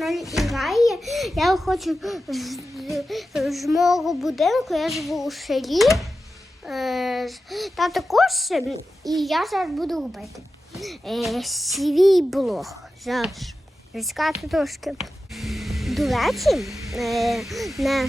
каналі Ігає. Я хочу з, з мого будинку, я живу у селі. Е, та також і я зараз буду робити е, свій блог. Зараз розкати трошки. До речі, е, на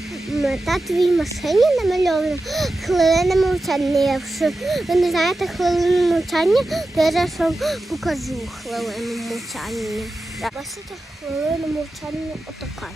татовій машині намальовано хвилина мовчання. Якщо ви не знаєте хвилину мовчання, то я зараз вам покажу хвилину мовчання. Бачите, хвилина мовчання отака.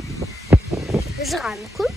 Зранку.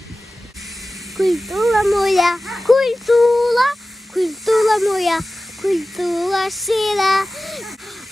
Культура моя, культура, культура моя, культура сила.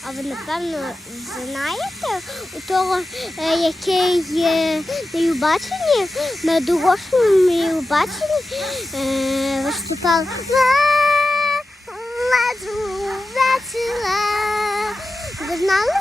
А ви напевно знаєте у того, е, який на Євбаченні, на дорослому Євбаченні е, виступав. Ви знали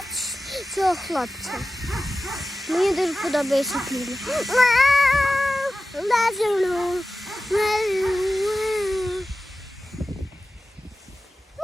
цього хлопця? Мені дуже подобається. Лазару,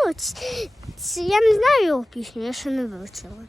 Ну, я не знаю його пісню, я ще не вивчила.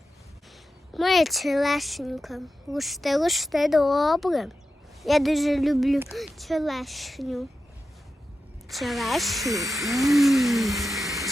Моя челешенька. Луште, луште добре. Я дуже люблю челешню. Черешню.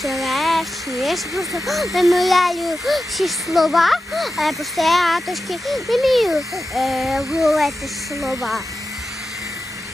Черешню. Я ж просто вимовляю всі слова, але просто я трошки не вмію е, говорити слова.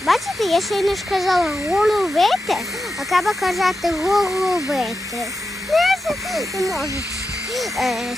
Бачите, я ще не сказала головити, а треба казати головити.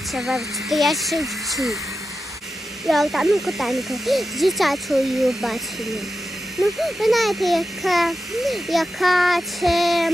Це вивчити, я ще вчу. Я там котенька з дитячою бачення. Ну, ви знаєте, яка, яка це.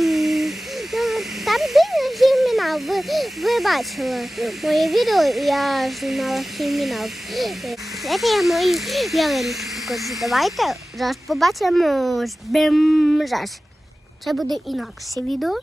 Ну, там більше хімінал. Ви, ви бачили моє відео, я знімала хімінал. Це я мої ялинки покажу. Давайте зараз побачимо. Зараз. Це буде інакше відео.